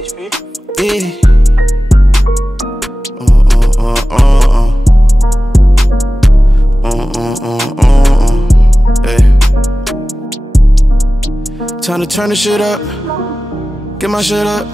HP. Yeah. Time to turn the shit up. Get my shit up.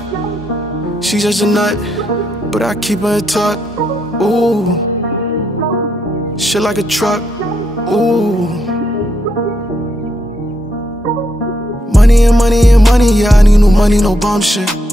She's just a nut, but I keep her in tuck. Ooh. Shit like a truck. Ooh. Money and money and money, yeah, I need no money, no bum shit.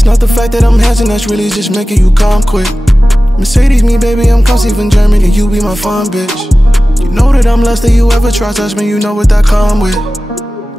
It's not the fact that I'm handsome that's really just making you come quick. Mercedes me, baby, I'm comfy from Germany, you be my fun bitch. You know that I'm less than you ever try touch me, you know what that come with.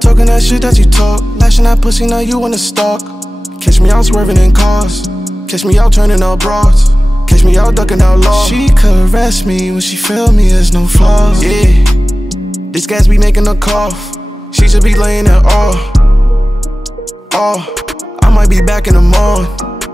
Talking that shit that you talk, lashing that pussy, now you wanna stalk. Catch me out swerving in cars, catch me out turning out broads. Catch me out ducking out law. She caress me when she feel me, there's no flaws. Yeah, this gas be making her cough. She should be laying it all. Oh, I might be back in the morning.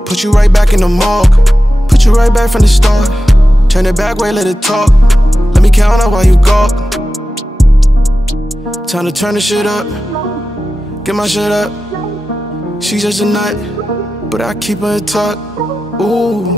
Put you right back in the morgue. Put you right back from the start. Turn it back, wait, let it talk. Let me count out while you gawk. Time to turn the shit up. Get my shit up. She's just a nut, but I keep her in tuck. Ooh.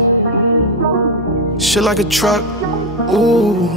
Shit like a truck. Ooh.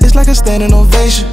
It's like a standing ovation.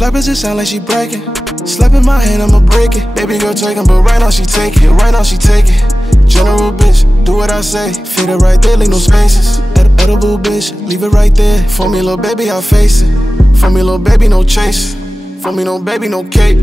Clappers, it sound like she breaking. Slapping my hand, I'ma break it. Baby girl taking, but right now she take it. Right now she take it. General bitch, do what I say. Fit it right there, leave no spaces. Ed- edible bitch, leave it right there. For me, little baby, I'll face it. For me, little baby, no chase. For me, no baby, no cake.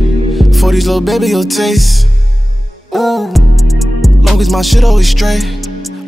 For these little baby, you'll taste. Ooh. Long as my shit always straight.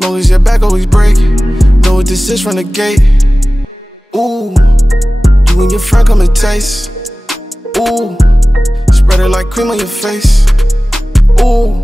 Long as your back always break. Know what this is from the gate. Ooh. You and your friend come and taste. Ooh. Spread it like cream on your face. Ooh.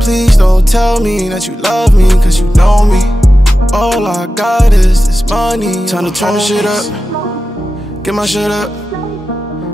Please don't tell me that you love me, cause you know me. All I got is this money. Time to turn the shit up. Get my shit up.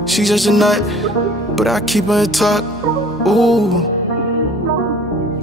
She's just a nut, but I keep her in tuck. Ooh.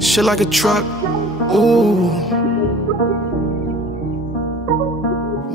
Shit like a truck. Ooh.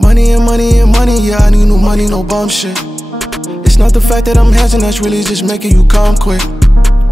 Money and money and money, yeah, I need no money, no bum shit. Not the fact that I'm handsome that's really just making you come quick.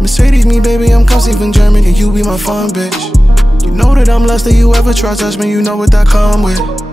Mercedes me, baby, I'm comfy from Germany, you be my fun bitch. You know that I'm less than you ever try touch me, you know what that come with.